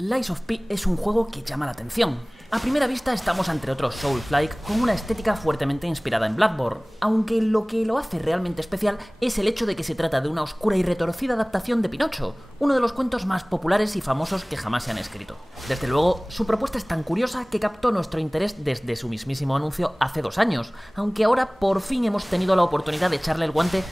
Lies of P es un juego que llama la atención. A primera vista estamos ante otro Souls-like con una estética fuertemente inspirada en Bloodborne, aunque lo que lo hace realmente especial es el hecho de que se trata de una oscura y retorcida adaptación de Pinocho, uno de los cuentos más populares y famosos que jamás se han escrito. Desde luego, su propuesta es tan curiosa que captó nuestro interés desde su mismísimo anuncio hace dos años, aunque ahora por fin hemos tenido la oportunidad de echarle el guante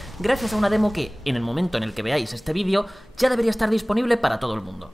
gracias a una demo que, en el momento en el que veáis este vídeo, ya debería estar disponible para todo el mundo.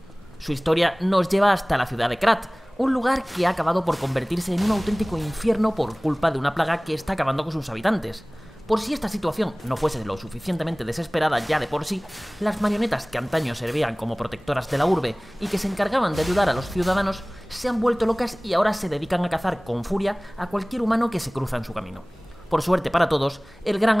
Su historia nos lleva hasta la ciudad de Krat, un lugar que ha acabado por convertirse en un auténtico infierno por culpa de una plaga que está acabando con sus habitantes. Por si esta situación no fuese lo suficientemente desesperada ya de por sí, las marionetas que antaño servían como protectoras de la urbe y que se encargaban de ayudar a los ciudadanos se han vuelto locas y ahora se dedican a cazar con furia a cualquier humano que se cruza en su camino. Por suerte para todos, el gran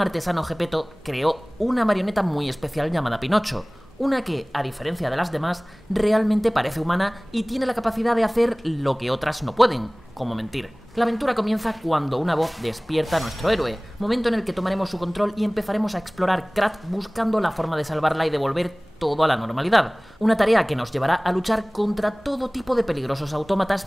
artesano Gepetto creó una marioneta muy especial llamada Pinocho, una que, a diferencia de las demás, realmente parece humana y tiene la capacidad de hacer lo que otras no pueden, como mentir. La aventura comienza cuando una voz despierta a nuestro héroe, momento en el que tomaremos su control y empezaremos a explorar Krat buscando la forma de salvarla y devolver todo a la normalidad. Una tarea que nos llevará a luchar contra todo tipo de peligrosos autómatas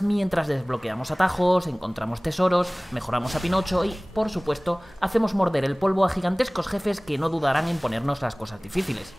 mientras desbloqueamos atajos, encontramos tesoros, mejoramos a Pinocho y, por supuesto, hacemos morder el polvo a gigantescos jefes que no dudarán en ponernos las cosas difíciles.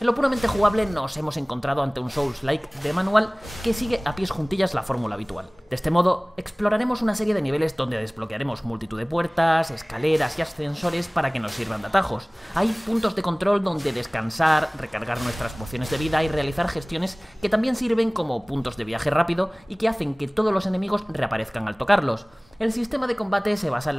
En lo puramente jugable nos hemos encontrado ante un Souls-like de manual que sigue a pies juntillas la fórmula habitual. De este modo, exploraremos una serie de niveles donde desbloquearemos multitud de puertas, escaleras y ascensores para que nos sirvan de atajos. Hay puntos de control donde descansar, recargar nuestras pociones de vida y realizar gestiones que también sirven como puntos de viaje rápido y que hacen que todos los enemigos reaparezcan al tocarlos. El sistema de combate se basa en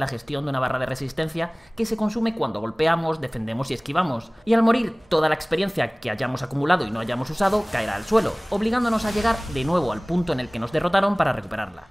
la gestión de una barra de resistencia que se consume cuando golpeamos, defendemos y esquivamos. Y al morir, toda la experiencia que hayamos acumulado y no hayamos usado caerá al suelo, obligándonos a llegar de nuevo al punto en el que nos derrotaron para recuperarla.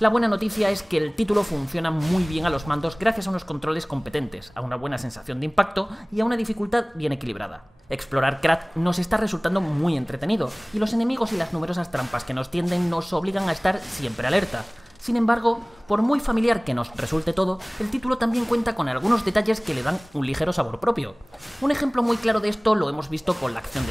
La buena noticia es que el título funciona muy bien a los mandos gracias a unos controles competentes, a una buena sensación de impacto y a una dificultad bien equilibrada. Explorar Krat nos está resultando muy entretenido, y los enemigos y las numerosas trampas que nos tienden nos obligan a estar siempre alerta, sin embargo, por muy familiar que nos resulte todo, el título también cuenta con algunos detalles que le dan un ligero sabor propio. Un ejemplo muy claro de esto lo hemos visto con la acción de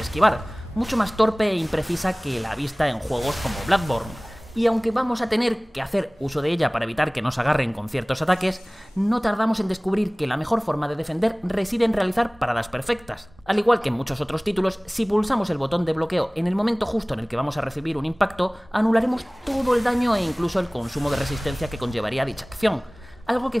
esquivar, mucho más torpe e imprecisa que la vista en juegos como Bloodborne y aunque vamos a tener que hacer uso de ella para evitar que nos agarren con ciertos ataques, no tardamos en descubrir que la mejor forma de defender reside en realizar paradas perfectas. Al igual que en muchos otros títulos, si pulsamos el botón de bloqueo en el momento justo en el que vamos a recibir un impacto, anularemos todo el daño e incluso el consumo de resistencia que conllevaría dicha acción algo que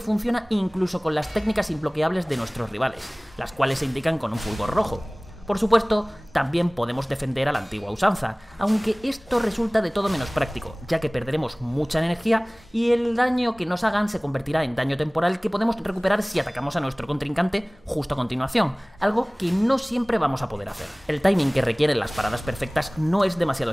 funciona incluso con las técnicas imbloqueables de nuestros rivales, las cuales se indican con un fulgor rojo. Por supuesto, también podemos defender a la antigua usanza, aunque esto resulta de todo menos práctico, ya que perderemos mucha energía y el daño que nos hagan se convertirá en daño temporal que podemos recuperar si atacamos a nuestro contrincante justo a continuación, algo que no siempre vamos a poder hacer. El timing que requieren las paradas perfectas no es demasiado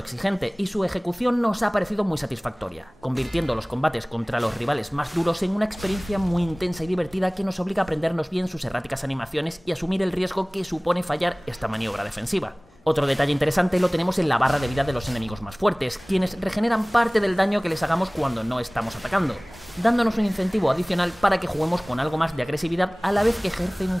exigente y su ejecución nos ha parecido muy satisfactoria, convirtiendo los combates contra los rivales más duros en una experiencia muy intensa y divertida que nos obliga a aprendernos bien sus erráticas animaciones y asumir el riesgo que supone fallar esta maniobra defensiva. Otro detalle interesante lo tenemos en la barra de vida de los enemigos más fuertes, quienes regeneran parte del daño que les hagamos cuando no estamos atacando, dándonos un incentivo adicional para que juguemos con algo más de agresividad a la vez que ejercen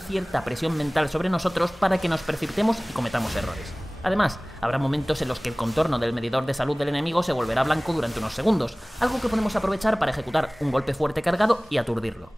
cierta presión mental sobre nosotros para que nos precipitemos y cometamos errores. Además, habrá momentos en los que el contorno del medidor de salud del enemigo se volverá blanco durante unos segundos, algo que podemos aprovechar para ejecutar un golpe fuerte cargado y aturdirlo.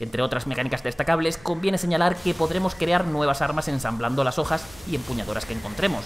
Entre otras mecánicas destacables, conviene señalar que podremos crear nuevas armas ensamblando las hojas y empuñadoras que encontremos,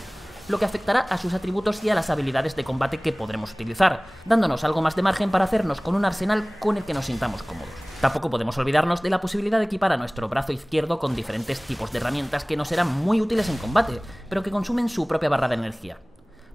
lo que afectará a sus atributos y a las habilidades de combate que podremos utilizar, dándonos algo más de margen para hacernos con un arsenal con el que nos sintamos cómodos. Tampoco podemos olvidarnos de la posibilidad de equipar a nuestro brazo izquierdo con diferentes tipos de herramientas que nos serán muy útiles en combate, pero que consumen su propia barra de energía.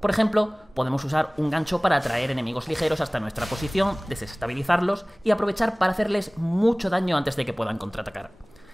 Por ejemplo, podemos usar un gancho para atraer enemigos ligeros hasta nuestra posición, desestabilizarlos y aprovechar para hacerles mucho daño antes de que puedan contraatacar.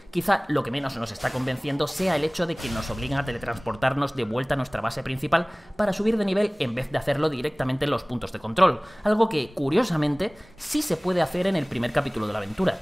Quizá lo que menos nos está convenciendo sea el hecho de que nos obliguen a teletransportarnos de vuelta a nuestra base principal para subir de nivel en vez de hacerlo directamente en los puntos de control, algo que, curiosamente, sí se puede hacer en el primer capítulo de la aventura.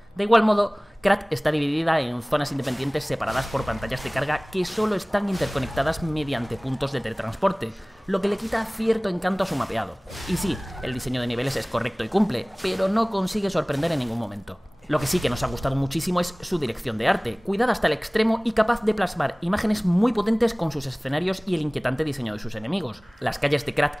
De igual modo, Krat está dividida en zonas independientes separadas por pantallas de carga que solo están interconectadas mediante puntos de teletransporte, lo que le quita cierto encanto a su mapeado. Y sí, el diseño de niveles es correcto y cumple, pero no consigue sorprender en ningún momento. Lo que sí que nos ha gustado muchísimo es su dirección de arte, cuidada hasta el extremo y capaz de plasmar imágenes muy potentes con sus escenarios y el inquietante diseño de sus enemigos. Las calles de Krat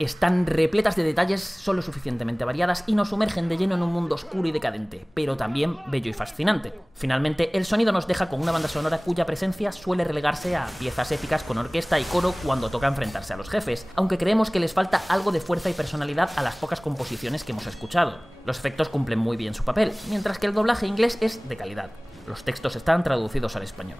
están repletas de detalles, son lo suficientemente variadas y nos sumergen de lleno en un mundo oscuro y decadente, pero también bello y fascinante. Finalmente, el sonido nos deja con una banda sonora cuya presencia suele relegarse a piezas épicas con orquesta y coro cuando toca enfrentarse a los jefes, aunque creemos que les falta algo de fuerza y personalidad a las pocas composiciones que hemos escuchado. Los efectos cumplen muy bien su papel, mientras que el doblaje inglés es de calidad. Los textos están traducidos al español.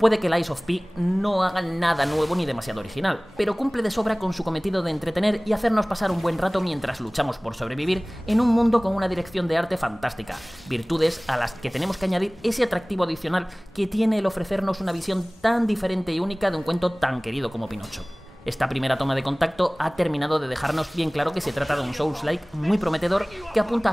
Puede que Lies of P no haga nada nuevo ni demasiado original, pero cumple de sobra con su cometido de entretener y hacernos pasar un buen rato mientras luchamos por sobrevivir en un mundo con una dirección de arte fantástica, virtudes a las que tenemos que añadir ese atractivo adicional que tiene el ofrecernos una visión tan diferente y única de un cuento tan querido como Pinocho. Esta primera toma de contacto ha terminado de dejarnos bien claro que se trata de un Souls-like muy prometedor que apunta a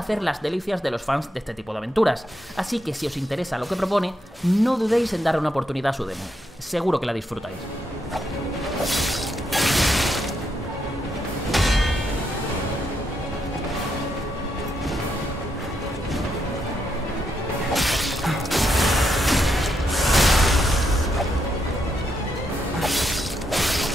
hacer las delicias de los fans de este tipo de aventuras. Así que si os interesa lo que propone, no dudéis en dar una oportunidad a su demo. Seguro que la disfrutáis.